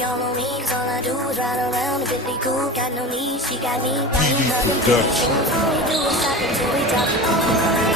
Y'all know me, cause all I do is ride around a Bentley cool. Got no need, she got me dying, hugging, kissing. We.